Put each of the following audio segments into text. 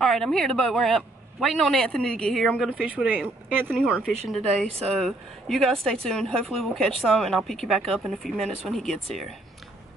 Alright, I'm here at the boat ramp. Waiting on Anthony to get here. I'm going to fish with Anthony Horn Fishing today. So you guys stay tuned. Hopefully we'll catch some and I'll pick you back up in a few minutes when he gets here.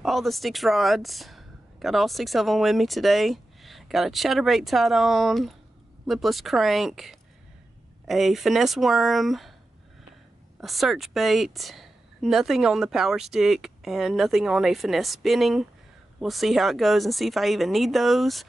All the Stix rods. Got all six of them with me today. Got a chatterbait tied on. Lipless crank. A finesse worm. A search bait. Nothing on the power stick. And nothing on a finesse spinning. We'll see how it goes and see if I even need those.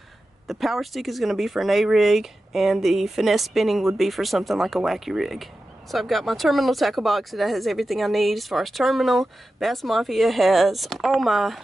The power stick is going to be for an A-rig, and the finesse spinning would be for something like a wacky rig. So I've got my terminal tackle box that has everything I need as far as terminal. Bass Mafia has all my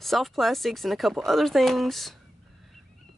soft plastics and a couple other things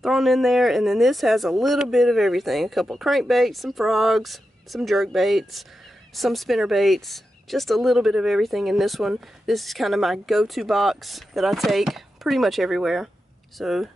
thrown in there. And then this has a little bit of everything. A couple crankbaits, some frogs, some jerk baits, some spinner baits, just a little bit of everything in this one. This is kind of my go-to box that I take pretty much everywhere. So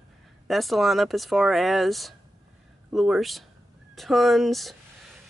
that's the lineup as far as lures. Tons.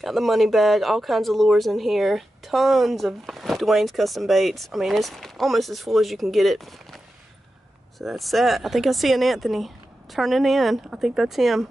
Got the money bag, all kinds of lures in here. Tons of Duane's custom baits. I mean, it's almost as full as you can get it. So that's that. I think I see an Anthony turning in. I think that's him.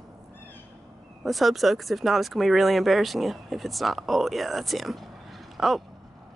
Let's hope so, because if not, it's going to be really embarrassing you. If it's not, oh yeah, that's him. Oh,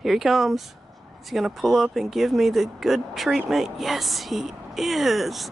here he comes. Is he going to pull up and give me the good treatment? Yes, he is.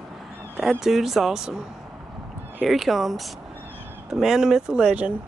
That dude is awesome. Here he comes. The man, the myth, the legend.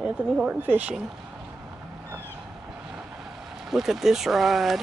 Anthony Horton Fishing. Look at this rod.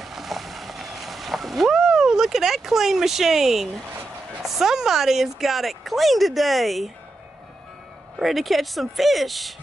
Woo! Look at that clean machine. Somebody has got it clean today. Ready to catch some fish.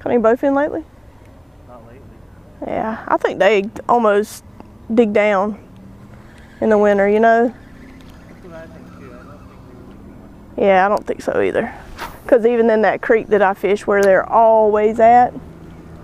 Caught any bowfin lately? Not lately. Yeah, I think they almost dig down in the winter, you know? I too. I don't think they really. Yeah, I don't think so either. Because even in that creek that I fish where they're always at,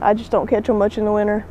I just don't catch them much in the winter.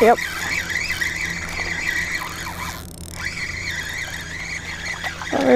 Yep.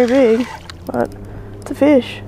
Very big, but it's a fish.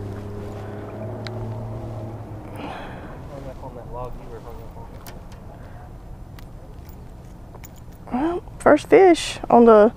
First fish on the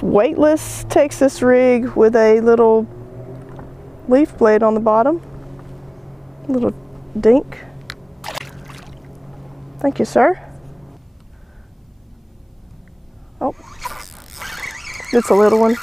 weightless Texas rig with a little leaf blade on the bottom. Little dink. Thank you, sir. It's a little one.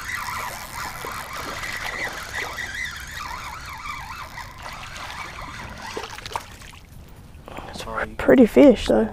Sorry. Pretty fish, though.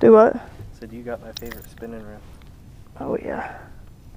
Do what? Said you got my favorite spinning reel. Oh, yeah.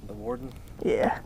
The Warden. Yeah.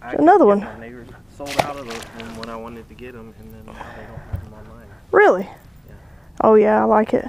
I Another one. get them. They were sold out of those when- I wanted to get them, and then now they don't have them online. Really? Yeah. Oh yeah, I like it.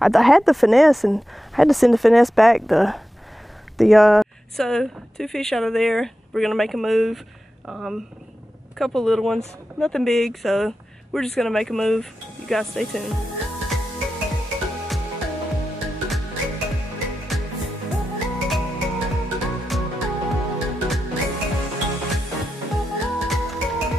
I, I had the finesse and I had to send the finesse back. The the uh. So two fish out of there. We're gonna make a move. Um, a couple little ones, nothing big. So we're just gonna make a move. You guys stay tuned.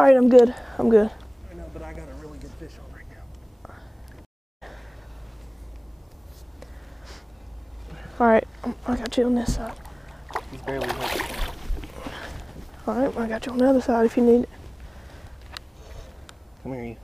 All right, I'm good. I'm good. I know, but I got a really good fish on right now. All right, I got you on this side. He's barely hooked. All right, I got you on the other side if you need it. Come here, you.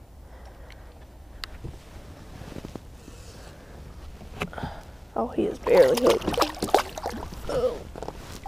Oh, he is barely hooked. Oh,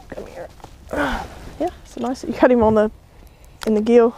come here. a nice. You got him on the in the gill.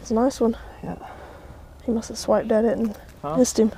It's a nice one. Yeah. He must have swiped at it and Huh? missed him.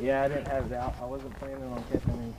Yeah, I didn't have it out. I wasn't planning on catching him.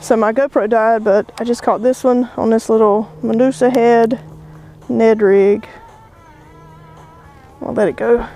So my GoPro died, but I just caught this one on this little Medusa head Ned rig. I'll let it go.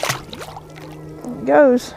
There it goes.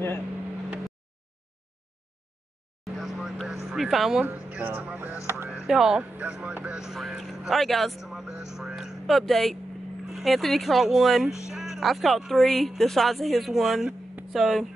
Yeah. You find one? Um, no. Y'all. Alright guys. Update. Anthony caught one. I've caught three the size of his one. So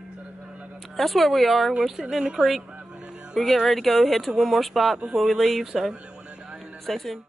that's where we are. We're sitting in the creek. We're getting ready to go head to one more spot before we leave, so stay tuned.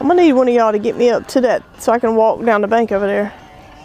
I'm gonna need one of y'all to get me up to that so I can walk down the bank over there.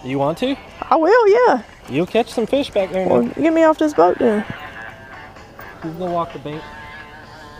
You want to? I will, yeah. You'll catch some fish back there. Well, get me off this boat then. Who's gonna walk the bank?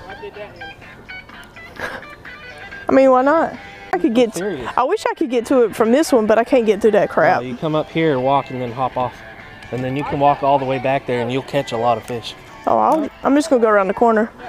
I did that one. I mean, why not? I could get. I wish I could get to it from this one, but I can't get through that crap. You come up here, walk, and then hop off, and then you can walk all the way back there, and you'll catch a lot of fish. Oh, I'll, I'm just gonna go around the corner.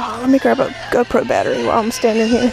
Oh, let me grab a GoPro battery while I'm standing here.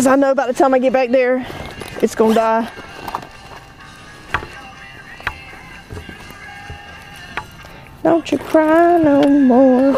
Because I know by the time I get back there, it's gonna die. Don't you cry no more.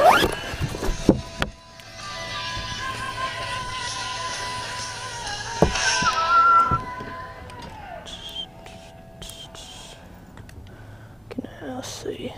Can I let's see?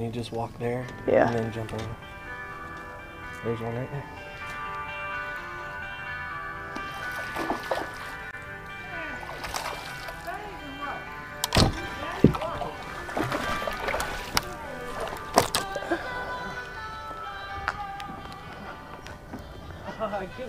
You just walk there, Yeah. and then jump over. There's one right there.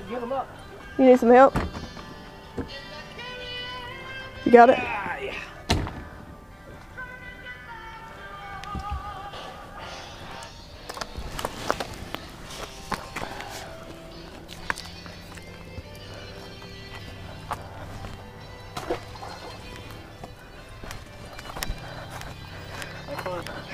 Get, him up. You need some help? You got it?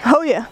Oh yeah.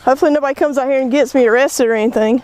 Hopefully nobody comes out here and gets me arrested or anything.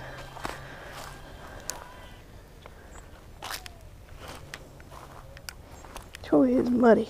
Oh, it is muddy.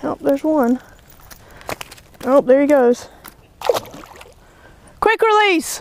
Oh, there's one. Oh, there he goes. Quick release!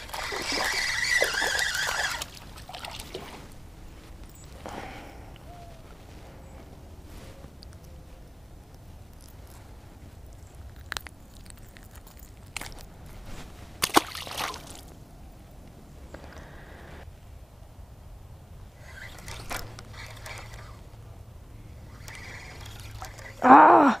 Ah!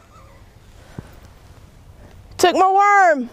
Took my worm!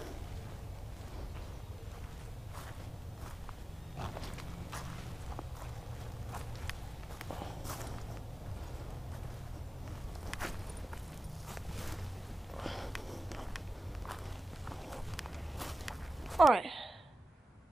Alright.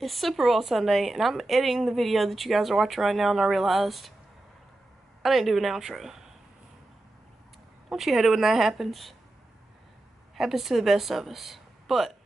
It's Super Bowl Sunday, and I'm editing the video that you guys are watching right now, and I realized I didn't do an outro. Don't you hate it when that happens? Happens to the best of us. But,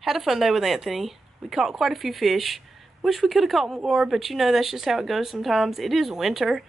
had a fun day with Anthony. We caught quite a few fish. Wish we could have caught more, but you know that's just how it goes sometimes. It is winter.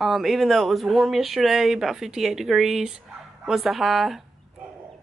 Um, even though it was warm yesterday, about 58 degrees was the high.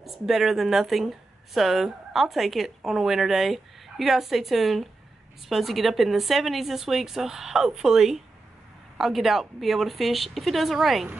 It's better than nothing. So I'll take it on a winter day. You guys stay tuned. It's supposed to get up in the 70s this week, so hopefully I'll get out be able to fish if it doesn't rain.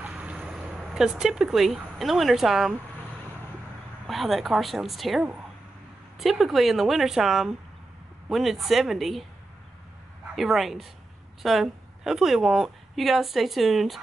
Because typically in the wintertime, wow, that car sounds terrible. Typically in the wintertime, when it's 70, it rains. So hopefully it won't. You guys stay tuned.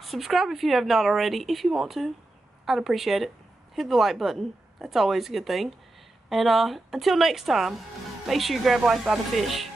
Subscribe if you have not already, if you want to. I'd appreciate it. Hit the like button. That's always a good thing. And uh, until next time, make sure you grab life by the fish.